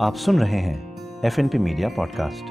आप सुन रहे हैं F N P media podcast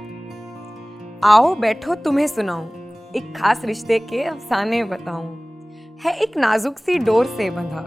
आओ, बैठो, तुम्हें सुनाऊं। एक खास रिश्ते के अफसाने बताऊँ। है एक नाजुक सी डोर से बंधा,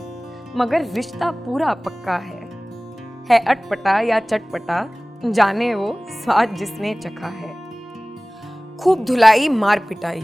मगर रिश्ता पूरा पक्का है। है अटपटा या चटपटा, जाने वो स्वाद जिसने चखा है। खूब धुलाई, मार पिटाई,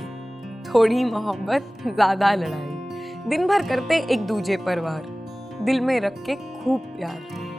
थोड़ी मोहब्बत, ज़्यादा लड़ाई। दिन भर करते एक दूजे पर वार, दिल में रख के खूब प्यार।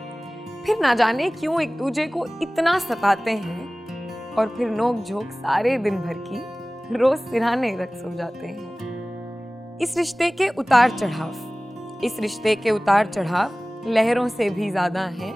फिर ना जाने क्यों एक दूजे को इतना सताते हैं? और फिर नोक झोंक सारे दिन भर की रोज सिराने रख सो जाते हैं। इस रिश्ते के उतार चढ़ाव, इस रिश्ते के उतार चढ़ाव लहरों से भी ज़्यादा हैं,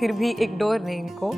फिर भी एक डोर ने इनको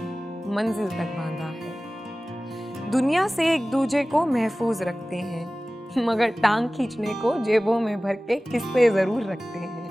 मंजिल तक बांधा है। दुनिया से एक दूजे को महफूज रखते हैं, मगर टांग खींचने को जेबों में भर के किस्से ज़रूर रखते हैं।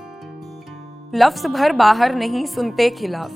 लफ्ज भर बाहर नहीं सुनते खिलाफ।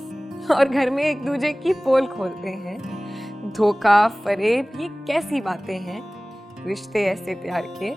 और घर में एक दूजे की पोल खोलते हैं। धोखा, फरेब, ये कैसी बातें हैं? रिश्ते ऐसे प्यार के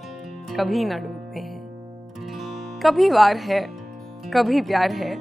कभी ना डूबते हैं। कभी वार है, कभी प्यार है,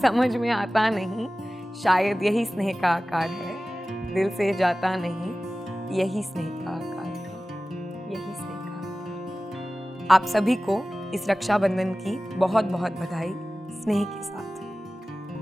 समझ में आता नहीं, शायद यही स्नेह का आकार है। दिल से जाता नहीं, यही स्नेह का आकार है। यही स्नेह का आकार आप सभी को इस रक्षाबंधन की बहुत बहुत बधाई। स्नेह के साथ।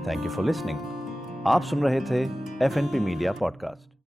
थैंक यू फॉर लिसनिंग आप सुन रहे थे F N P media podcast